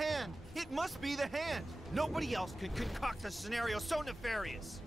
hand! It must be the hand! Nobody else could concoct a scenario so nefarious!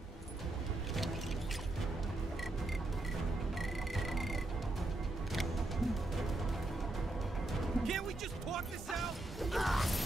Can't we just talk this out?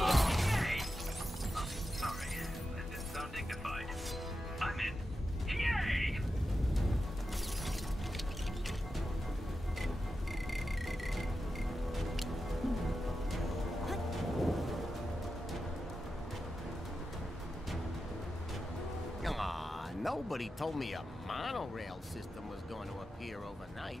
Me a monorail system was going to appear overnight.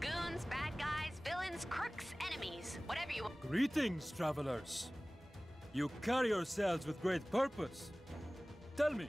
Goons, bad guys, villains, crooks, enemies. Whatever you Greetings, travelers. You carry yourselves with great purpose. Tell me,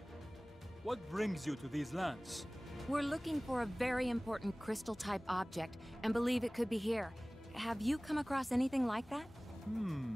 what brings you to these lands? We're looking for a very important crystal type object and believe it could be here. Have you come across anything like that? Hmm.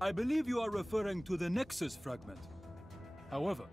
I believe you are referring to the Nexus fragment. However,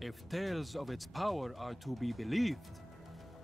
if tales of its power are to be believed,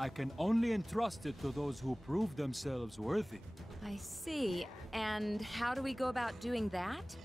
I can only entrust it to those who prove themselves worthy. I see. And how do we go about doing that?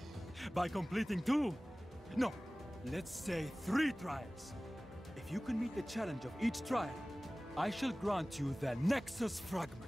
By completing two, no, let's say three trials. If you can meet the challenge of each trial, I shall grant you the Nexus fragment.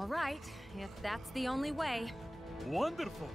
All right, if that's the only way. Wonderful!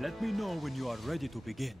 Let me know when you are ready to begin.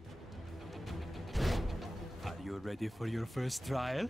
Are you ready for your first trial?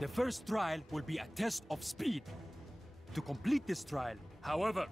The first trial will be a test of speed. To complete this trial, however,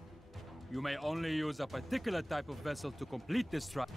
you may only use a particular type of vessel to complete this trial.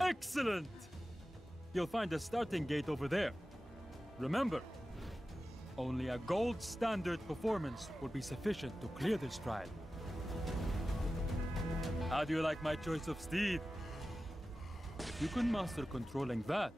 Excellent! You'll find the starting gate over there. Remember, only a gold standard performance will be sufficient to clear this trial. How do you like my choice of steed? If you can master controlling that,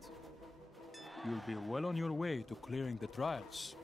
you'll be well on your way to clearing the trials.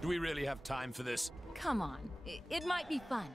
Do we really have time for this? Come on, i- it might be fun.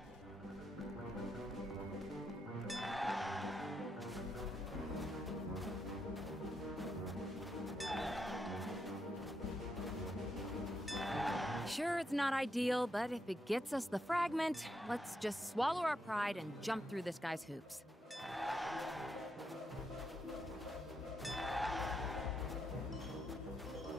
Not ideal, but if it gets us the fragment, let's just swallow our pride and jump through this guy's hoops.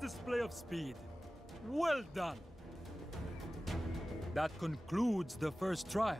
Display of speed. Well done. That concludes the first trial.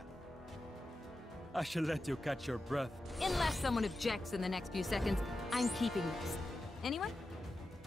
I shall let you catch your breath. Unless someone objects in the next few seconds, I'm keeping this. Anyone?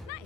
Nice.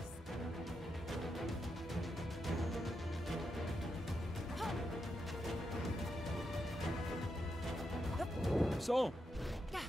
So,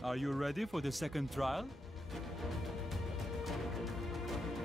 are you ready for the second trial?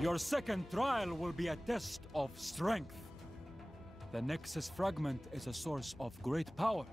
Your second trial will be a test of strength. The Nexus fragment is a source of great power.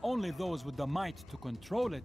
Only those with the might to control it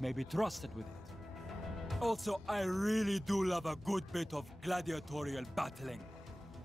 may be trusted with it. Also, I really do love a good bit of gladiatorial battling.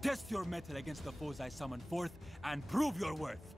Test your mettle against the foes I summon forth and prove your worth.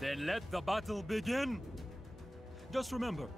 Then let the battle begin! Just remember,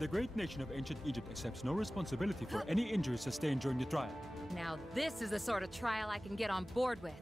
the great nation of ancient Egypt accepts no responsibility for any injuries sustained during the trial. Now, this is the sort of trial I can get on board with.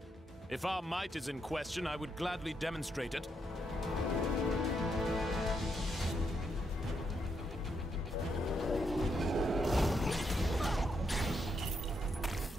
If our might is in question, I would gladly demonstrate it.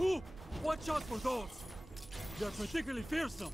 Ooh! Watch out for those! They're particularly fearsome!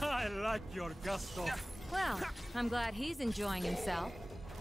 I like your gusto. Well, I'm glad he's enjoying himself.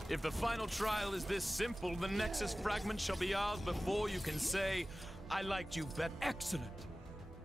If the final trial is this simple, the Nexus fragment shall be ours before you can say, I liked you better. Excellent!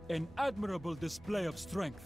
An admirable display of strength.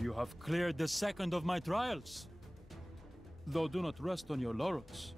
You have cleared the second of my trials. Though do not rest on your laurels,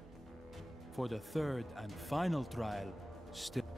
for the third and final trial still.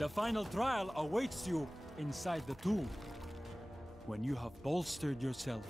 The final trial awaits you inside the tomb. When you have bolstered yourself,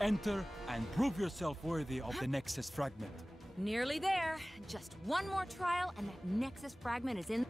enter and prove yourself worthy of the Nexus fragment. Nearly there. Just one more trial, and that Nexus fragment is in.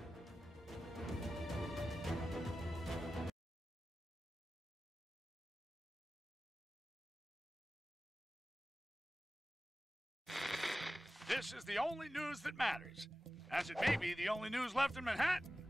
This is the only news that matters, as it may be the only news left in Manhattan.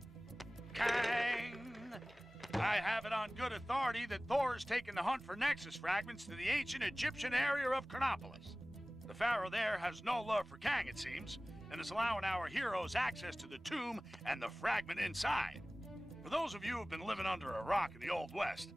Kang! I have it on good authority that Thor Thor's taken the hunt for Nexus fragments to the ancient Egyptian area of Chronopolis. The Pharaoh there has no love for Kang, it seems, and is allowing our heroes access to the tomb and the fragment inside. For those of you who've been living under a rock in the Old West,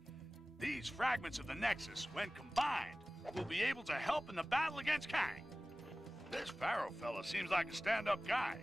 these fragments of the Nexus, when combined, will be able to help in the battle against Kang. This Pharaoh fella seems like a stand-up guy.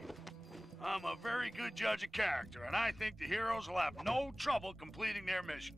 I'm a very good judge of character, and I think the heroes will have no trouble completing their mission.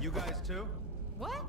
You guys too? What?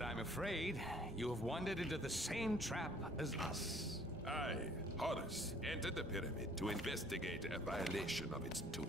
I'm afraid you have wandered into the same trap as us. I, Horus, entered the pyramid to investigate a violation of its tomb.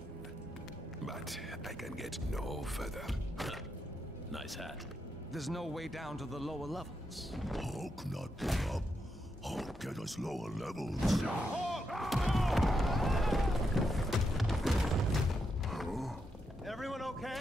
But I can get no further. Nice hat. There's no way down to the lower levels. Hulk not get up. Hulk get us lower levels. Everyone okay?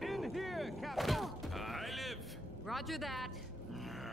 In here, Captain! I live. Roger that.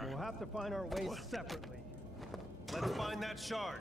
We'll have to find our ways separately. Let's find that shard.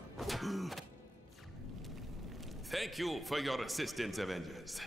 Thank you for your assistance, Avengers.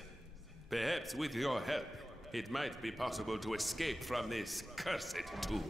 Perhaps with your help, it might be possible to escape from this cursed tomb.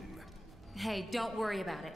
Hey, don't worry about it.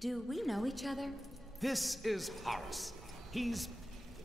Do we know each other? This is Horus. He's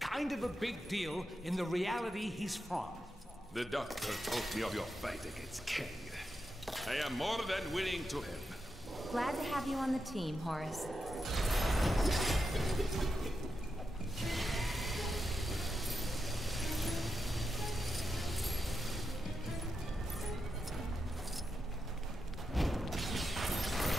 kind of a big deal in the reality he's from. The doctor told me of your fight against Kang. I am more than willing to help. Glad to have you on the team, Horus.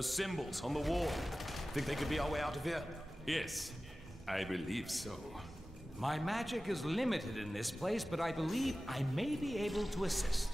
Those symbols on the wall. Think they could be our way out of here? Yes, I believe so. My magic is limited in this place, but I believe I may be able to assist.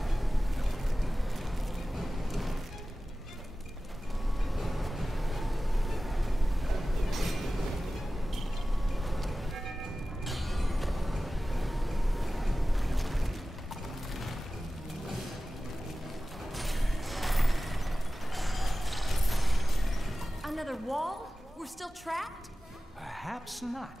Wall? We're still trapped? Perhaps not.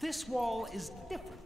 This wall is different.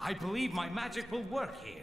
I believe my magic will work here.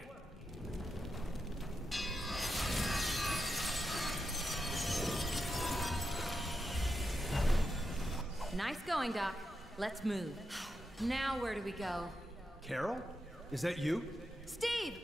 Nice going, Doc. Let's move. Now where do we go? Carol? Is that you? Steve!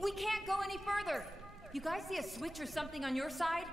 We can't go any further! You guys see a switch or something on your side?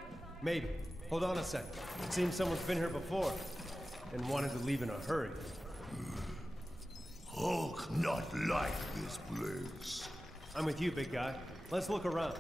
Maybe. Hold on a sec. It seems someone's been here before. And wanted to leave in a hurry. Hulk not like this place. I'm with you, big guy. Let's look around.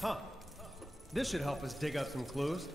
Huh. This should help us dig up some clues.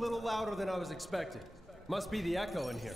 Little louder than I was expecting. Must be the echo in here.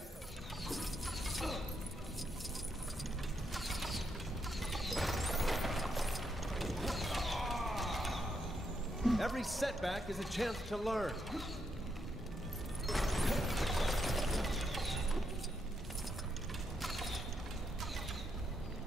Every setback is a chance to learn.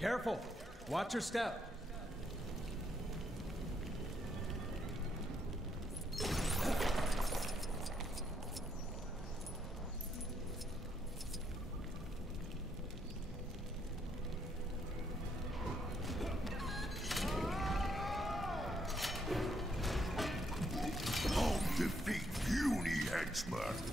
Careful! Watch your step.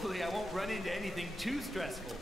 Hopefully I won't run into anything too stressful.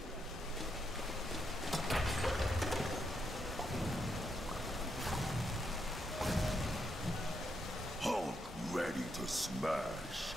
Hulk ready to smash.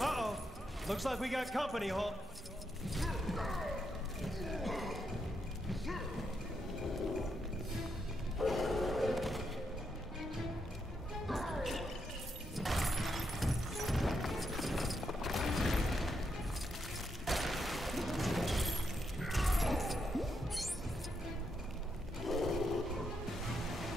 Uh-oh! Looks like we got company, Hulk.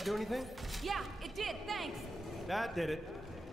That do anything? Yeah, it did, thanks. That did it.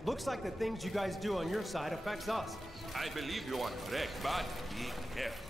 Looks like the things you guys do on your side affects us. I believe you are correct, but be careful.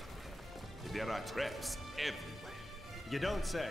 There are traps everywhere. You don't say.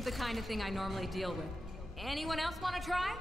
Isn't the kind of thing I normally deal with. Anyone else want to try?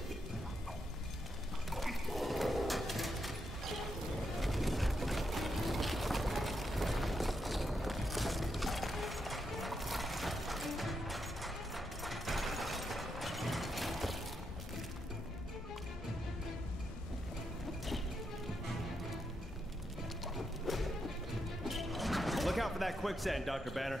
Quicksand, Dr. Banner.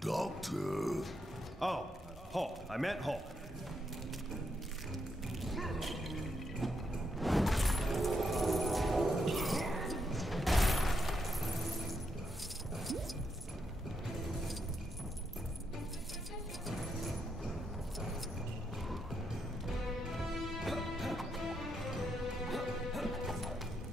Doctor. Oh, Hulk. I meant Hulk.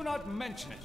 Do not mention it.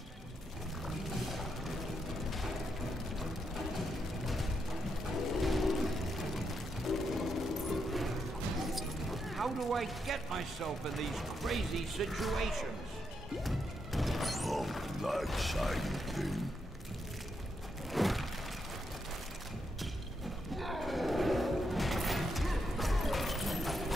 How do I get myself in these crazy situations?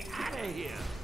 out of here!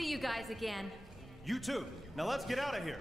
See you guys again. You too. Now let's get out of here.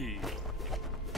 Indeed.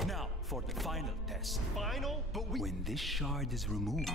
Now, for the final test. Final? But we. When this shard is removed,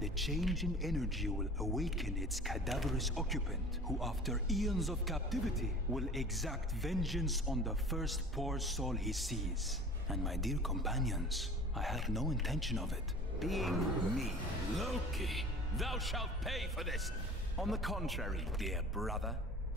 the change in energy will awaken its cadaverous occupant, who after eons of captivity will exact vengeance on the first poor soul he sees. And my dear companions, I have no intention of it. Being me. Loki, thou shalt pay for this. On the contrary, dear brother,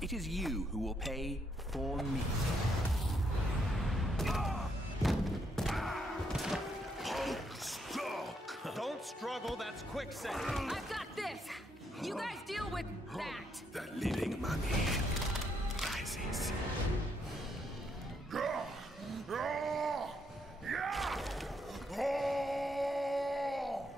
it is you who will pay for me. Don't struggle, that's quicksand. I've got this. You guys deal with that. The living mummy rises.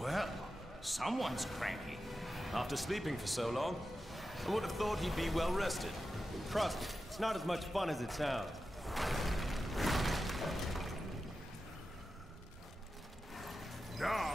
Well, someone's cranky. After sleeping for so long, I would have thought he'd be well rested. Trust me, it's not as much fun as it sounds. Now,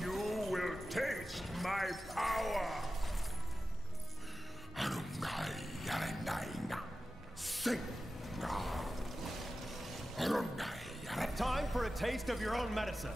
you will taste my power. Arungai Yaranaina. Sing. Arungai Time for a taste of your own medicine.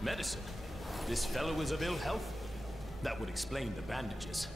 Medicine? This fellow is of ill health? That would explain the bandages.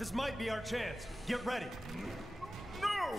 This might be our chance. Get ready. No!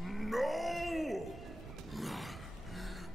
No!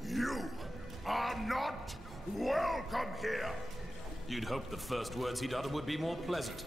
You are not welcome here! You'd hope the first words he'd utter would be more pleasant.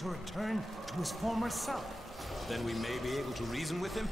To return to his former self. Then we may be able to reason with him?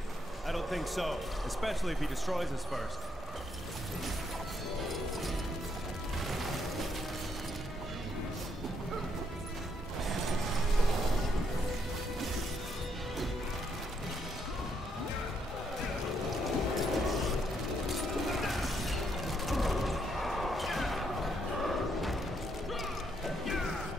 I don't think so, especially if he destroys us first.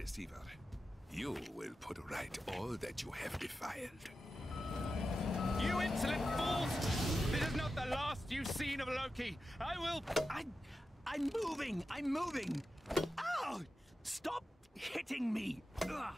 Deceiver, you will put right all that you have defiled. You insolent fools! This is not the last you've seen of Loki. I will. I. I'm moving! I'm moving! Ow! Stop hitting me! Ugh.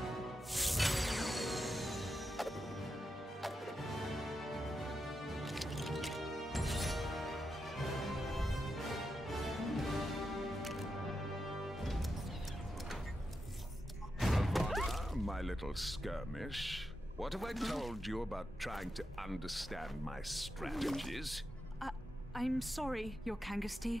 Little skirmish. What have I told you about trying to understand my strategies? Uh, I'm sorry, Your Kangasty.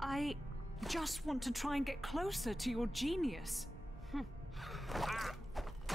I just want to try and get closer to your genius.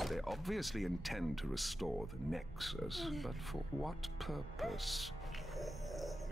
They obviously intend to restore the Nexus, but for what purpose?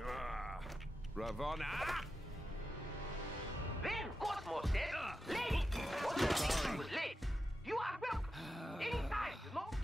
Ah, Ravonna! Then Cosmo said, late! What the thing was late? You are welcome.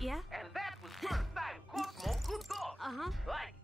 Anytime, you know? Yeah? And that was first time Cosmo could talk. Uh-huh. Like,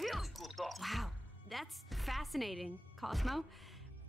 really could talk. Wow, that's fascinating, Cosmo.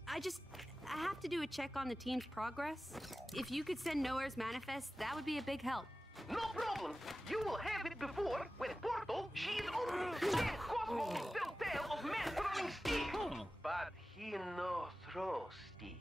I just I have to do a check on the team's progress. If you could send Knowhere's manifest, that would be a big help. No problem. You will have it before when Portal she is open. Then Cosmo will still tell of man throwing stick. But he no throw stick.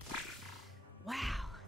Wow,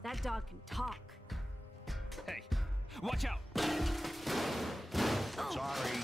that dog can talk. Hey, watch out! Sorry.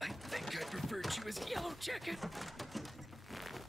I think I preferred you as Yellow Jacket.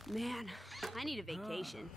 Man, I need a vacation.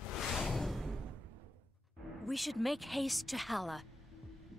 We should make haste to Hala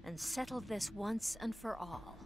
and settle this once and for all.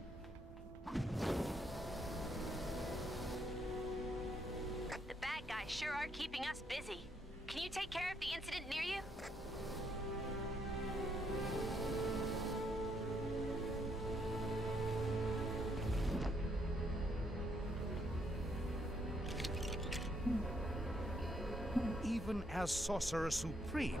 Sorcerer Supreme,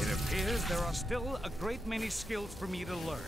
it appears there are still a great many skills for me to learn.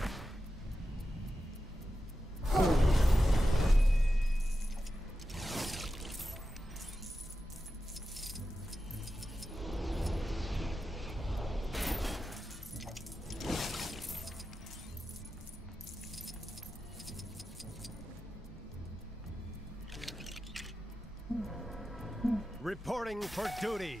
Reporting for duty.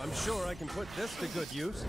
I'm sure I can put this to good use.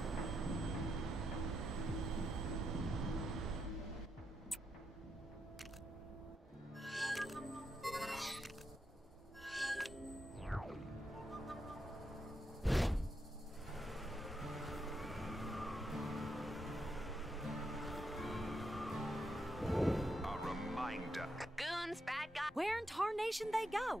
Where in tarnation they go?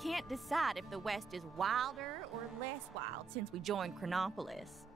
Can't decide if the West is wilder or less wild since we joined Chronopolis.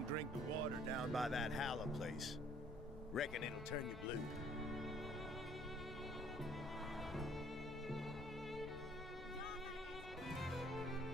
Don't drink the water down by that Hala place. Reckon it'll turn you blue.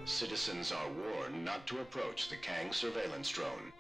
Citizens are warned not to approach the Kang surveillance drone.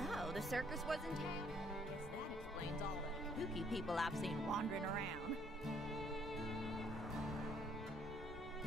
Oh, the circus was in town? Guess that explains all the kooky people I've seen wandering around.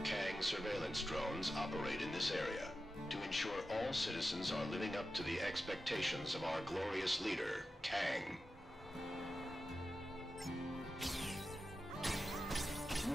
Kang surveillance drones operate in this area to ensure all citizens are living up to the expectations of our glorious leader, Kang.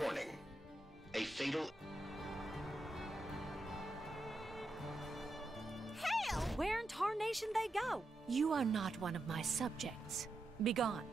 Warning. A fatal... Hell! Where in tarnation they go? You are not one of my subjects. Begone.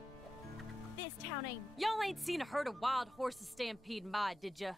This town ain't... Y'all ain't seen a herd of wild horses stampeding by, did ya?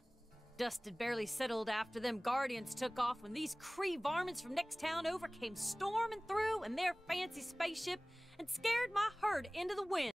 Dust had barely settled after them Guardians took off when these Kree varmints from next town over came storming through in their fancy spaceship and scared my herd into the wind.